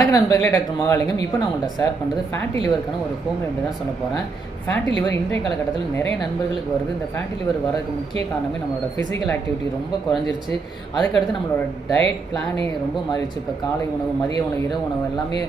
வணக்கம் நண்பர்களே டாக்டர் மகாலிங்கம். இப்போ நான் உங்கள்ட்ட ஷேர் பண்ணுறது ஃபேட்டி லிவருக்கான ஒரு ஹோம் ரெமெடி தான் சொல்ல போகிறேன் ஃபேட்டி லிவர் இன்றைய காலகட்டத்தில் நிறைய நண்பர்களுக்கு வருது. இந்த ஃபேட்டி லிவர் வரதுக்கு முக்கிய காரணமே நம்மளோட ஃபிசிக்கல் ஆக்டிவிட்டி ரொம்ப குறைஞ்சிருச்சு. அதுக்கடுத்து நம்மளோட டயட் பிளானே ரொம்ப மாறிடுச்சு. இப்போ காலை உணவு மதிய உணவு இரவு உணவு எல்லாமே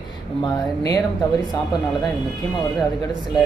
ம நேரம் தவறி சாப்பிட்றனால தான் இது முக்கியமாக வருது. அதுக்கடுத்து சில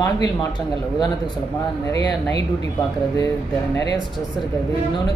வாழ்வியல் மாற்றங்கள். உதாரணத்துக்கு சொல்லப்போனால் நிறைய நைட் டியூட்டி பார்க்குறது நிறைய ஸ்ட்ரெஸ் இருக்கிறது. இன்னொன்று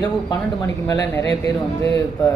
இரவு பன்னெண்டு மணிக்கு மேலே நிறைய பேர் வந்து இப்போ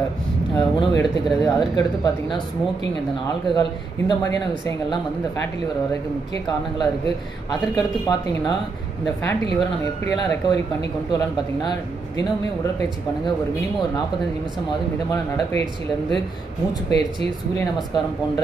உணவு எடுத்துக்கிறது. அதற்கடுத்து பார்த்தீங்கன்னா ஸ்மோக்கிங் இந்த ஆல்கஹால் இந்த மாதிரியான விஷயங்கள்லாம் வந்து இந்த ஃபேட்டி லிவர் வரதுக்கு முக்கிய காரணங்களாக இருக்குது அதற்கடுத்து பார்த்தீங்கன்னா இந்த ஃபேட்டி லிவரை நம்ம எப்படியெல்லாம் ரெக்கவரி பண்ணி கொண்டு வரலான்னு பார்த்தீங்கன்னா தினமே உடற்பயிற்சி பண்ணுங்கள் ஒரு மினிமம் ஒரு நாற்பத்தஞ்சு நிமிஷமாவது மிதமான நடைப்பயிற்சியிலேருந்து மூச்சு பயிற்சி சூரிய நமஸ்காரம் போன்ற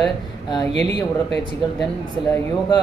எளிய உடற்பயிற்சிகள் தென் சில யோகா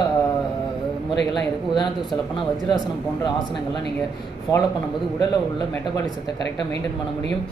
முறைகள்லாம் இருக்குது உதாரணத்துக்கு சொல்லப்போனால் வஜ்ராசனம் போன்ற ஆசனங்கள்லாம் நீங்கள் ஃபாலோ பண்ணும்போது உடலில் உள்ள மெட்டபாலிசத்தை கரெக்டாக மெயின்டைன் பண்ண முடியும்.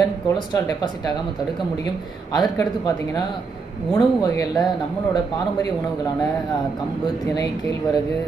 தென் கொலஸ்ட்ரால் டெபாசிட் ஆகாமல் தடுக்க முடியும். அதற்கடுத்து பார்த்தீங்கன்னா உணவு வகையில் நம்மளோட பாரம்பரிய உணவுகளான கம்பு திணை கேழ்வரகு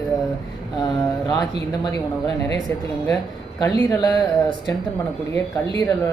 ராகி இந்த மாதிரி உணவுகளை நிறைய சேர்த்துக்கோங்க. கல்லீரலை ஸ்ட்ரென்தன் பண்ணக்கூடிய கல்லீரலை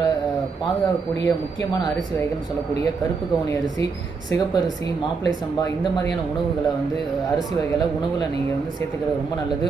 பாதுகாக்கக்கூடிய முக்கியமான அரிசி வகைகள்னு சொல்லக்கூடிய கருப்பு கவுனி அரிசி சிகப்பரிசி மாப்பிளை சம்பா இந்த மாதிரியான உணவுகளை வந்து அரிசி வகைகளை உணவில் நீங்கள் வந்து சேர்த்துக்கிறது ரொம்ப நல்லது.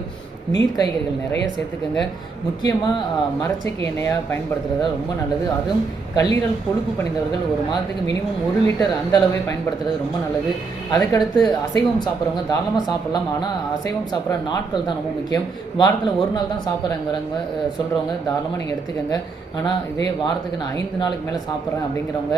நீர் காய்கறிகள் நிறைய சேர்த்துக்கோங்க. முக்கியமாக மரச்சக்கு எண்ணெயாக பயன்படுத்துகிறதா ரொம்ப நல்லது. அதுவும் கல்லீரல் கொழுப்பு பணிந்தவர்கள் ஒரு மாதத்துக்கு மினிமம் ஒரு லிட்டர் அந்த அளவே பயன்படுத்துறது ரொம்ப நல்லது. அதுக்கடுத்து அசைவம் சாப்பிட்றவங்க தாராளமாக சாப்பிடலாம். ஆனால் அசைவம் சாப்பிட்ற நாட்கள் தான் ரொம்ப முக்கியம். வாரத்தில் ஒரு நாள் தான் சாப்பிட்றவங்கிறவங்க சொல்கிறவங்க தாராளமாக நீங்கள் எடுத்துக்கோங்க. ஆனால் இதே வாரத்துக்கு நான் ஐந்து நாளுக்கு மேலே சாப்பிட்றேன் அப்படிங்கிறவங்க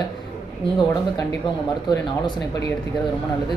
உங்கள் உடம்பு கண்டிப்பாக உங்கள் மருத்துவரின் ஆலோசனைப்படி எடுத்துக்கிறது ரொம்ப நல்லது.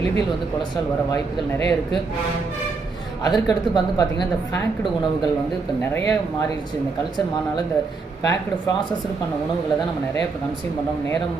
எளிதில் வந்து கொலஸ்ட்ரால் வர வாய்ப்புகள் நிறைய இருக்குது அதற்கடுத்து வந்து பார்த்திங்கன்னா இந்த ஃபேக்டு உணவுகள் வந்து இப்போ நிறைய மாறிடுச்சு. இந்த கல்ச்சர் மாறினால இந்த பேக்டு ப்ராசஸ்டு பண்ண உணவுகளை தான் நம்ம நிறைய இப்போ கன்சியூம் பண்ணுறோம் நேரம்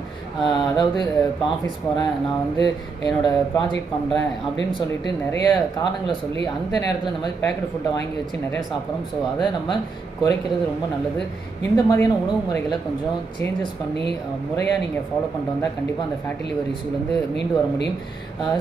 அதாவது இப்போ ஆஃபீஸ் போகிறேன் நான் வந்து என்னோட ப்ராஜெக்ட் பண்ணுறேன் அப்படின்னு சொல்லிட்டு நிறைய காரணங்களை சொல்லி அந்த நேரத்தில் இந்த மாதிரி பேக்கடு ஃபுட்டை வாங்கி வச்சு நிறைய சாப்பிட்றோம். ஸோ அதை நம்ம குறைக்கிறது ரொம்ப நல்லது. இந்த மாதிரியான உணவு முறைகளை கொஞ்சம் சேஞ்சஸ் பண்ணி முறையாக நீங்கள் ஃபாலோ பண்ணிட்டு வந்தால் கண்டிப்பாக அந்த ஃபேட்டி லிவர் இஷ்யூலேருந்து மீண்டு வர முடியும்.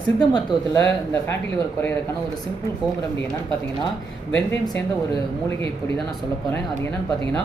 சித்த மருத்துவத்தில் இந்த ஃபேட்டி லிவர் குறையிறதுக்கான ஒரு சிம்பிள் ஹோம் ரெமடி என்னன்னு பார்த்தீங்கன்னா வெந்தயம் சேர்ந்த ஒரு மூலிகை பொடி தான் நான் சொல்ல போகிறேன் அது என்னன்னு பார்த்தீங்கன்னா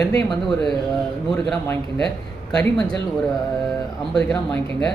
வெந்தயம் வந்து ஒரு நூறு கிராம் வாங்கிக்கோங்க. கரிமஞ்சள் ஒரு ஐம்பது கிராம் வாங்கிக்கோங்க.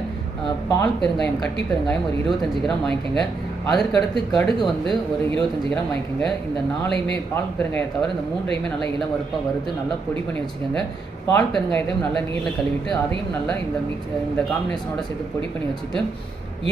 பால் பெருங்காயம் கட்டி பெருங்காயம் ஒரு இருபத்தஞ்சி கிராம் வாங்கிக்கோங்க. அதற்கடுத்து கடுகு வந்து ஒரு இருபத்தஞ்சி கிராம் வாங்கிக்கோங்க. இந்த நாளையுமே பால் பெருங்காயத்தை தவிர இந்த மூன்றையுமே நல்லா இளம் வறுப்பாக வறுத்து நல்லா பொடி பண்ணி வச்சுக்கோங்க. பால் பெருங்காயத்தையும் நல்லா நீரில் கழுவிட்டு அதையும் நல்லா இந்த மிக்ஸ் இந்த காம்பினேஷனோட சேர்த்து பொடி பண்ணி வச்சுட்டு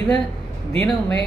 இதை தினமுமே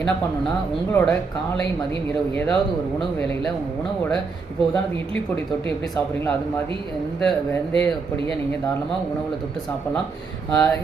என்ன பண்ணுன்னா உங்களோட காலை மதியம் இரவு ஏதாவது ஒரு உணவு வேலையில் உங்கள் உணவோட இப்போ உதாரணத்துக்கு இட்லி பொடி தொட்டு எப்படி சாப்பிட்றீங்களோ அது மாதிரி எந்த வெந்தய பொடியை நீங்கள் தாராளமாக உணவில் தொட்டு சாப்பிட்லாம்.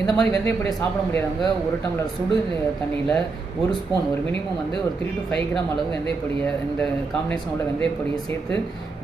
இந்த மாதிரி வெந்தய பொடியை சாப்பிட முடியாதவங்க ஒரு டம்ளர் சுடு தண்ணியில் ஒரு ஸ்பூன் ஒரு மினிமம் வந்து ஒரு த்ரீ டு ஃபைவ் கிராம் அளவு வெந்தய பொடியை இந்த காம்பினேஷனோட வெந்தய பொடியை சேர்த்து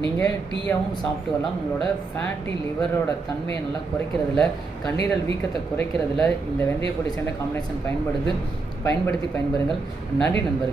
நீங்கள் டீயாகவும் சாப்பிட்டு வரலாம். உங்களோட ஃபேட்டி லிவரோட தன்மையை நல்லா குறைக்கிறதுல கல்லீரல் வீக்கத்தை குறைக்கிறதுல இந்த வெந்தய பொடி சேர்ந்த காம்பினேஷன் பயன்படுது பயன்படுத்தி பயன்பெறுங்கள். நன்றி நண்பர்கள்.